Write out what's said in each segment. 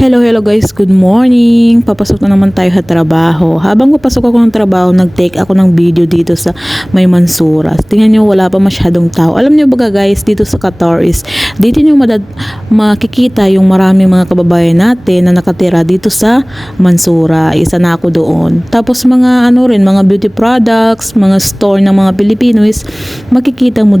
Hello, hello guys. Good morning. Papasok na naman tayo sa trabaho. Habang papasok ako ng trabaho, nag-take ako ng video dito sa May Mansura. Tingnan nyo, wala pa masyadong tao. Alam nyo ba guys, dito sa Qatar is, dito nyo madad, makikita yung maraming mga kababayan natin na nakatira dito sa Mansura. Isa na ako doon. Tapos mga ano rin, mga beauty products, mga store ng mga Pilipino is, makikita mo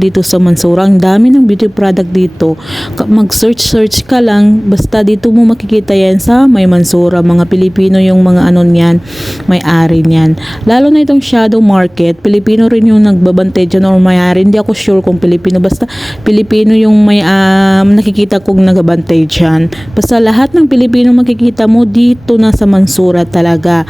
dito sa Mansura. Ang dami ng beauty product dito. Mag-search-search ka lang, basta dito mo makikita yan sa May Mansura. Mga Pilipino yung mga ano niyan, may-ari niyan. Lalo na itong shadow market, Pilipino rin yung nagbabantay dyan or may-ari. Hindi ako sure kung Pilipino. Basta Pilipino yung may um, nakikita kong nagbabantay dyan. Basta lahat ng Pilipino makikita mo dito na sa Mansura talaga.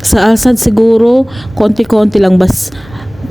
Sa Alsad siguro, konti-konti lang. Bas,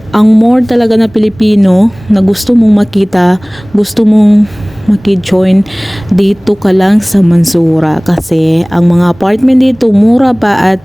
ang more talaga na Pilipino na gusto mong makita, gusto mong maki-join dito ka lang sa Mansura kasi ang mga apartment dito mura pa at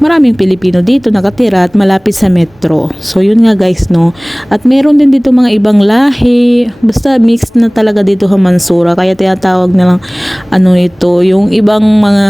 maraming Pilipino dito nakatira at malapit sa metro. So yun nga guys no. At meron din dito mga ibang lahi. Basta mixed na talaga dito sa Mansura kaya tinatawag na lang ano ito yung ibang mga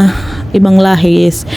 ibang lahi is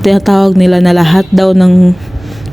tinatawag nila na lahat daw ng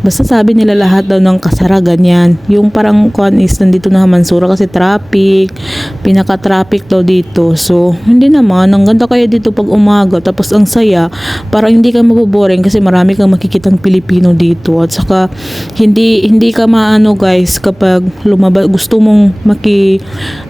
Basta sabi nila lahat daw ng kasara ganyan. Yung parang kuan is nandito na Mansura kasi traffic, pinaka-traffic daw dito. So, hindi naman. Ang ganda kaya dito pag umaga. Tapos ang saya. Parang hindi ka maboboring kasi marami kang makikitang Pilipino dito. At saka, hindi, hindi ka maano guys kapag lumabas, gusto mong maki,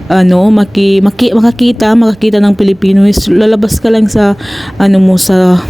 ano, maki, maki, makakita, makakita ng Pilipino is lalabas ka lang sa, ano mo, sa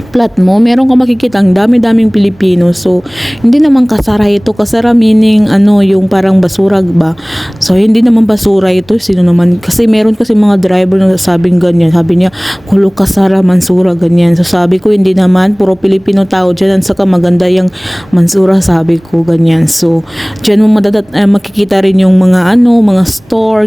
plat mo, meron kang makikita ang dami-daming Pilipino. So, hindi naman kasara ito. Kasara meaning, ano, yung parang basura ba? So, hindi naman basura ito. Sino naman? Kasi meron kasi mga driver na sabing ganyan. Sabi niya, kulo kasara, mansura, ganyan. So, sabi ko, hindi naman. Puro Pilipino tao dyan. At saka maganda yung mansura, sabi ko, ganyan. So, dyan mo madadat, eh, makikita rin yung mga, ano, mga store,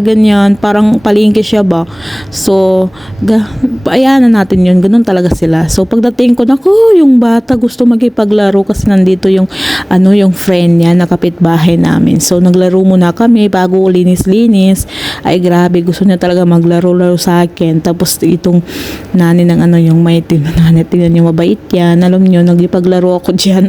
ganyan. Parang palingki siya ba? So, ga, ayan na natin yun. Ganun talaga sila. So, pagdating ko, naku, yung bata gusto makipaglaro kasi nandito yung, ano, yung friend niya, nakapit bahay namin. So, naglaro muna kami bago linis-linis. Ay, grabe, gusto niya talaga maglaro-laro sa akin. Tapos, itong nani ng ano, yung may tin, nani, tingnan niyo, mabait yan. Alam niyo, nagipaglaro ako dyan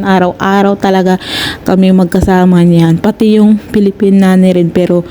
araw-araw talaga kami magkasama niyan. Pati yung Philippine nani rin, pero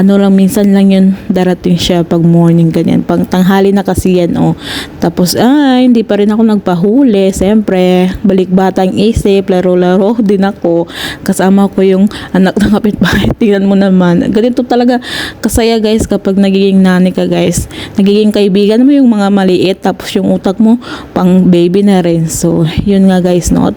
ano lang, minsan lang yun darating siya pag morning, ganyan. Pang tanghali na kasi yan, oh. Tapos, ay, hindi pa rin ako nagpahuli. Siyempre, balik batang isip, laro-laro din ako. Kasama ko yung anak ng kapitbahay. Tingnan mo naman. Ganito talaga kasaya guys kapag nagiging nani ka guys. Nagiging kaibigan mo yung mga maliit tapos yung utak mo pang baby na rin. So, yun nga guys, no? At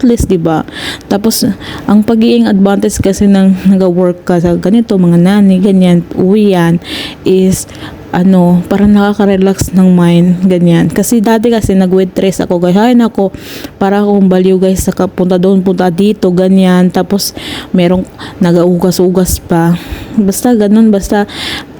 least, di ba? Tapos, ang pagiging advantage kasi ng nag-work ka sa ganito, mga nani, ganyan, uwi yan, is ano, parang nakaka-relax ng mind, ganyan. Kasi dati kasi nag-waitress ako, guys. Ay, nako, para akong baliw, guys, sa punta doon, punta dito, ganyan. Tapos, merong nagaugas-ugas pa. Basta ganun, basta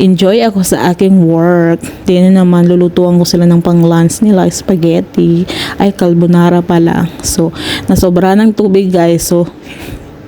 enjoy ako sa aking work. Na naman, lulutuan ko sila ng pang-lunch nila, spaghetti, ay, carbonara pala. So, nasobra ng tubig, guys. So,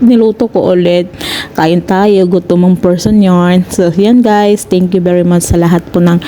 niluto ko ulit. Kain tayo, gutom ang person yarn. So, yan guys. Thank you very much sa lahat po ng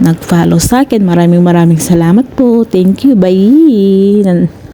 nag-follow sa akin. Maraming maraming salamat po. Thank you. Bye!